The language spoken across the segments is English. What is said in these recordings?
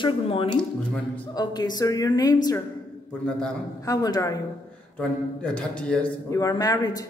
Sir, good morning. Good morning. Okay, sir, your name, sir? Purna How old are you? 20, uh, 30 years. old. You are married.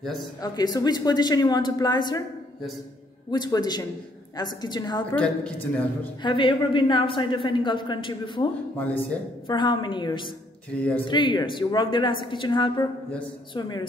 Yes. Okay, so which position you want to apply, sir? Yes. Which position? As a kitchen helper? Can kitchen helper. Have you ever been outside of any Gulf country before? Malaysia. For how many years? Three years. Three years. You worked there as a kitchen helper? Yes. Show me your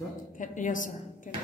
Can, yes, sir. Can,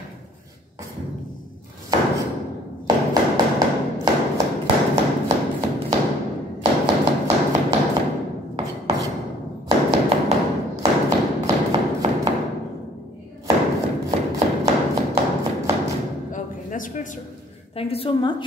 okay, that's great, sir. Thank you so much.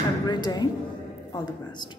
Have a great day. All the best.